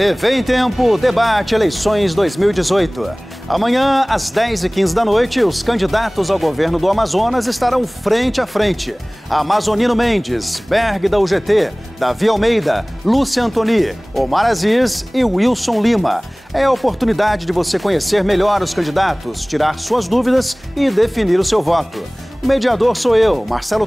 TV em Tempo, debate eleições 2018. Amanhã, às 10h15 da noite, os candidatos ao governo do Amazonas estarão frente a frente. Amazonino Mendes, Berg da UGT, Davi Almeida, Lúcia Antoni, Omar Aziz e Wilson Lima. É a oportunidade de você conhecer melhor os candidatos, tirar suas dúvidas e definir o seu voto. O mediador sou eu, Marcelo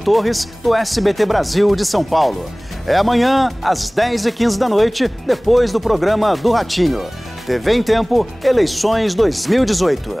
Torres, do SBT Brasil de São Paulo. É amanhã, às 10h15 da noite, depois do programa do Ratinho. TV em Tempo, eleições 2018.